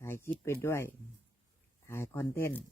ถ่ายคลิปไปด้วย ถ่ายคอนเทนต์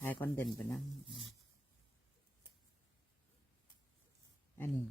ถ่ายคอนเทนต์ไปนั่งอันนี้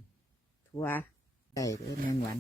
ทัวได้เด้อแมงวัน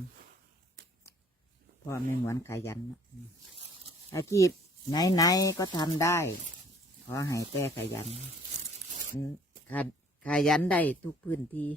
เพอแมงวันขยัน อาชีพไหนๆก็ทำได้ ขอให้แต่ขยันขยขยันได้ทุกพื้นที่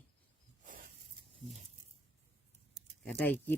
ก็ได้คลิ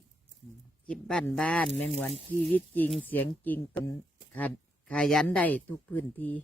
ปคลิปบ้านบ้านแมงวันชีวิตจริงเสียงจริงต้นขาขยันได้ทุกพื้นที่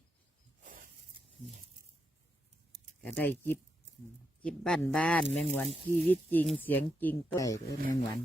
ก็ได้คลิปอืมคลิปบ้านบ้านแมงวันชีวิตจริงเสียงจริงต้นได้เด้อแมงวัน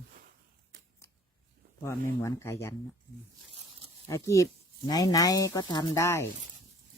พอแมงวันขยันอาชีพไหนๆก็ทำได้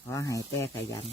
ขอให้แต่ขยัน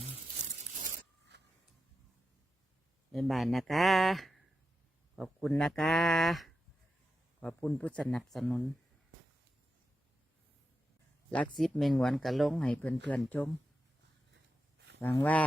เป็นบานนะคะ ขอบคุณนะคะ อบคุณผู้สนับสนุนลักซิบเมงหวนกระลงให้เพื่อนๆชม หวังว่า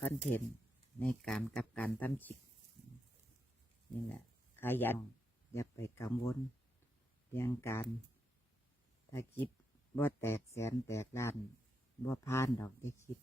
คอนเทนต์ในการกับการทำชิปนี่แหละขยันอย่าไปกังวลเรื่องการ ถ้าคิดว่าแตกแสนแตกล้านว่าพานดอกได้คิด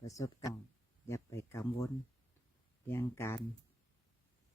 ประสบการณ์อย่าไปกังวลเรื่องการ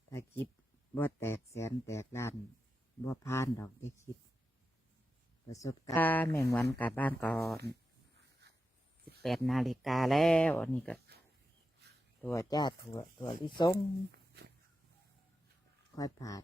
ถ้าคิด ว่าแตกแสนแตกล้านว่าพานดอกได้คิด ประสบการณ์แมงวันกลับบ้านก่อนสิบแปดนาฬิกาแล้วอันนี้ก็ตัวจ้าถั่วถั่วลิสงค่อยผ่าน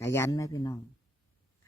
ขยันไหมพี่น้อง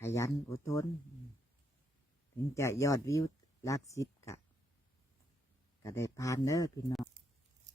ขยันอดทน ถึงจะยอดวิวลักสิบกะก็ได้ผ่านเด้อพี่น้อง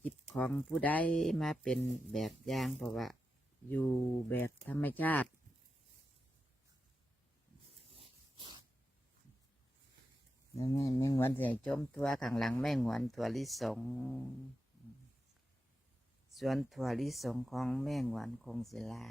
จิบของผู้ใดมาเป็นแบบอย่างเพราะว่า อยู่แบบธรรมชาติ นี่แม่แมงวันใส่จมตัวข้างหลังแม่งวันถั่วลิสงส่วนถั่วลิสงของแม่งวันคงศิลา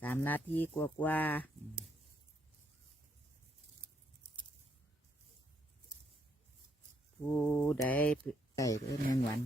สามนาทีกว่ากว่าผู้ใดใส่ด้วยแมงวัน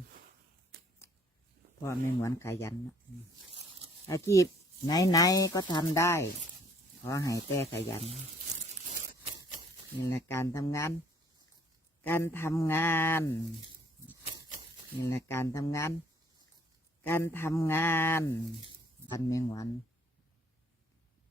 เพราะแมงวันขยันนะอาชีพไหนๆก็ทำได้ ขอให้แต่ขยันนี่แหละการทำงาน การทำงานนี่แหละการทำงาน การทำงานพันเมียงหวัน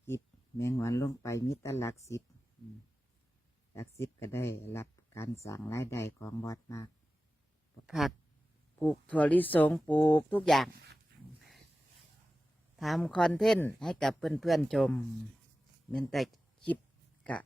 กิบเมียงหวันลงไปมิตรหลักสิบหลักสิบก็ได้รับการสั่งรายได้ของบอดมากผัก ปลูกถั่วลิสงปลูกทุกอย่างทำคอนเทนต์ให้กับเพื่อนๆชมเหมือนแต่คลิปกะ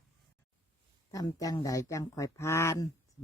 ทำจังใดจังคอยพาน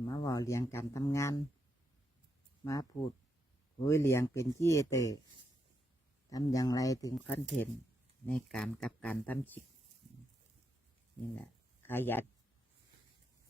มาว่าเรียงการทำงาน มาพูดคุยเรียงเป็นที่เตอทำอย่างไรถึงคอนเทนต์ในการกับการทำชิปนี่แหละขยัน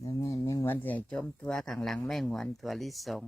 นี่แม่งวนใส่จมตัวข้างหลังแมงวนถั่วลิสง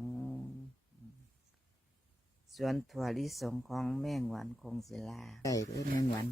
สวนถั่วลิสงของแมงหวันคงศิลาได้เด้วยแมงหวัน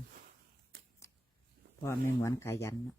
เพราะแมงหวันขยันเนาะ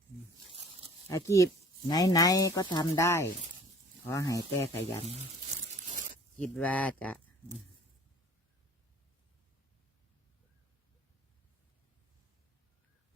อาชีพไหนๆก็ทำได้ ขอให้แต่ขยัน คิดว่าจะ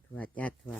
ทั่วจ้าทั่ว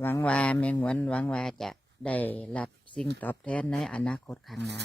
หวังว่าแมงหวันหวังว่าจะได้รับสิ่งตอบแทนในอนาคตข้างหน้า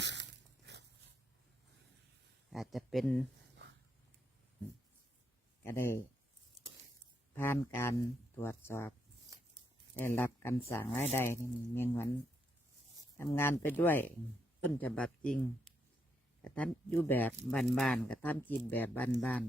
อาจจะเป็นก็ได้ผ่านการตรวจสอบ ได้รับการสั่งรายได้นี่เมียงหวันทำงานไปด้วย ต้นฉบับจริงกระทำอยู่แบบบ้านๆกระทำจิตแบบบ้าน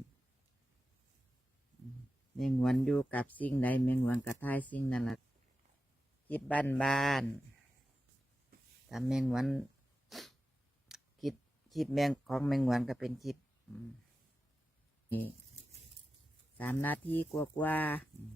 ๆอืมเมียงหวันอยู่กับสิ่งใดเมียงหวันกระทายสิ่งนั้นละคิดบ้านๆถ้าเมียงหวัน คิดคิดแมงของเมียงหวันก็เป็นคิดอืมนี่สามนาทีกว่าๆอืม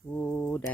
ผู้ใด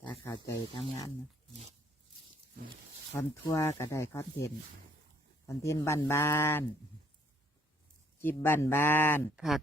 ถ้าข้าวใจทำงานนะคอนทัวร์ก็ได้คอนเทนต์คอนเทนต์บ้านบ้านๆจิบบ้านบ้านๆผัก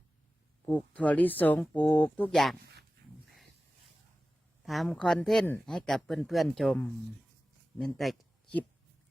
ปลูกถั่วลิสงปลูกทุกอย่าง ทำคอนเทนต์ให้กับเพื่อนๆชมเหมือนแต่คลิป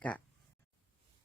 กะ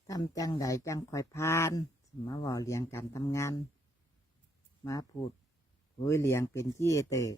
ทำจังใดจังคอยพานมาว่าเรียงการทำงาน มาพูดคุยเลี้ยงเป็นขี้เตอ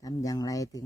ทำอย่างไรถึง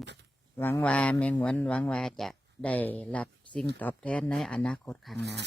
หวังว่าแมงวนหวังว่าจะได้รับสิ่งตอบแทนในอนาคตข้างหน้า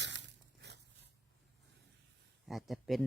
อาจจะเป็น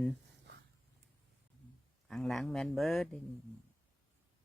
ข้างหลังแมนเบิร์ด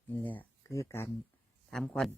นี่แหละคือการ ทำควัน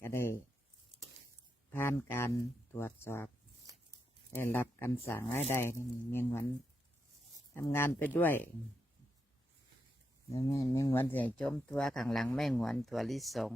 ก็ได้ผ่านการตรวจสอบ ได้รับการสั่งรายได้นี่เมียงหวันทำงานไปด้วยนี่แม่เมียงหวันเสียจมตัวข้างหลังแม่งหวนถั่วลิสง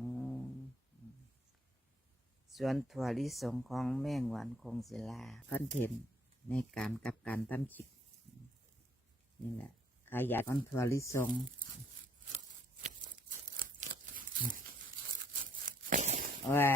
ส่วนถั่วลิสงของแม่งหวนคงศิลาคอนเทนต์ในการกับการทำคลิปนี่แหละขยันของถั่วลิสง ว้า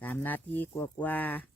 สามนาทีกว่ากว่าๆ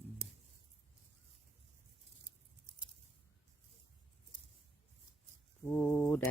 ผู้ใด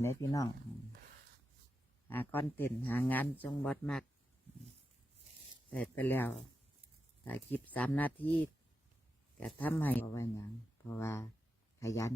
แม่พี่น้อง หาคอนเทนต์หางานจงบอดมากแต่ไปแล้วถ่ายคลิปสามนาทีจะทำให้เพราะว่าอย่างเพราะว่าขยัน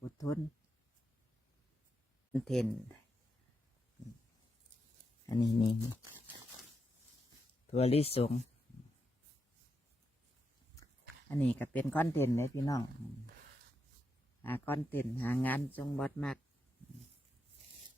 อดทนคอนเทนต์ อันนี้นี่ทัวลิสง อันนี้ก็เป็นคอนเทนต์ไหมพี่น้อง หาคอนเทนต์หางานจงบอดมาก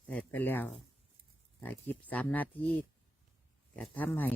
แต่ไปแล้วถ่ายคลิปสามนาทีจะทำให้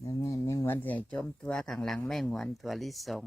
แม่แม่แม่งวนเสียจมตัวข้างหลังแม่งวนถั่วลิสง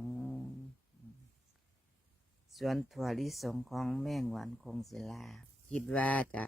ส่วนถั่วลิสงของแม่งวนคงศิลา คิดว่าจะ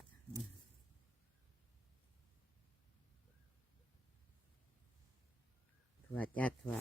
ถั่วจ้าถั่ว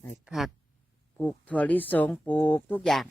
ได้ผักปลูกถั่วลิสงปลูกทุกอย่าง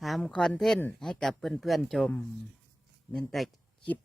ทำคอนเทนต์ให้กับเพื่อนๆชมเหมือนแต่คลิป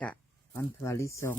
กะคอนทัวริสง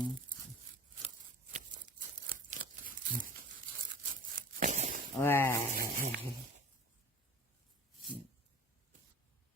ว้า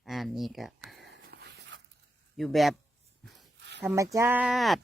อันนี้ก็อยู่แบบธรรมชาติ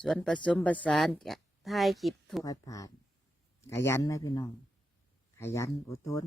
ส่วนผสมผสานจะถ่ายคลิปทุกข์ผ่าน ขยันไหมพี่น้อง ขยันอดทน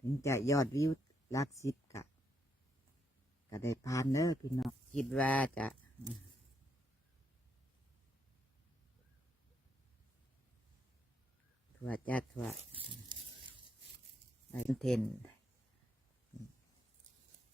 ถึงจะยอดวิวลักสิบกะก็ได้ผ่านเนอะพี่น้อง คิดว่าจะถั่วจ้าถั่วได้เทน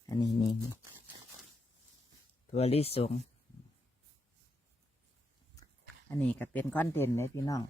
อันนี้นี่ถั่วลิสง อันนี้ก็เป็นคอนเทนต์ไหมพี่น้อง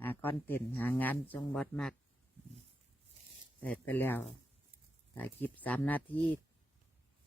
หาคอนเทนต์หางานจงบอดมากได้ไปแล้วถ่ายคลิปสามนาที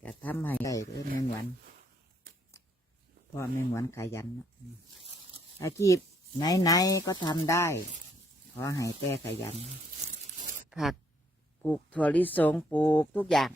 จะทำให้ได้เด้แมงวันเพราะแมงวันขยันอาชีพไหนๆก็ทำได้ ขอให้แต่ขยัน ผักปลูกถั่วลิสงปลูกทุกอย่าง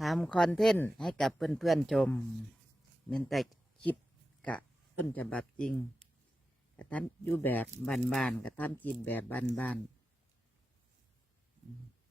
ทำคอนเทนต์ให้กับเพื่อนๆชมเหมือนแต่คลิปก ต้นฉบับจริงกระทำอยู่แบบบานๆกระทำจิตแบบบานๆ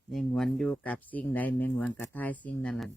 เมงวนอยู่กับสิ่งใดเมงวนกระทายสิ่งนั้นล่ะ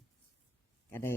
ก็ได้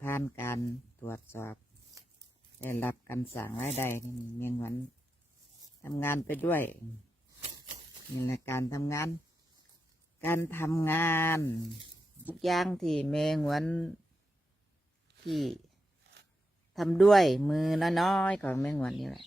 ผ่านการตรวจสอบ ได้รับการสั่งรายได้นี่เมงวนทำงานไปด้วยนี่แหละการทำงาน การทำงาน ทุกอย่างที่เมงวนที่ ทำด้วยมือน้อยๆของเมงวนนี่แหละ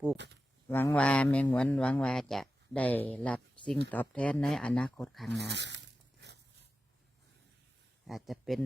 ปลูกหวังว่าแมงวันหวังว่าจะได้รับสิ่งตอบแทนในอนาคตข้างหน้าอาจจะเป็น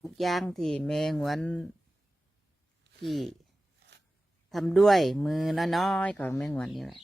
ทุกอย่างที่แมงวันที่ทำด้วยมือน้อยๆของแมงวันนี่แหละ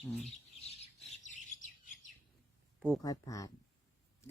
ปลูกให้ผ่าน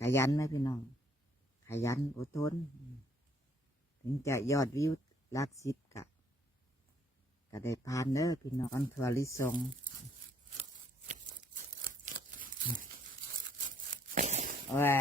ขยันไหมพี่น้อง ขยันอดทนึงจะยอดวิวลักซิบกะกะได้พานเดอร์พี่น้องทัวลิซงว้า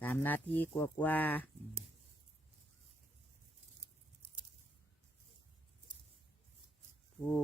สามนาทีกว่ากว่าผู้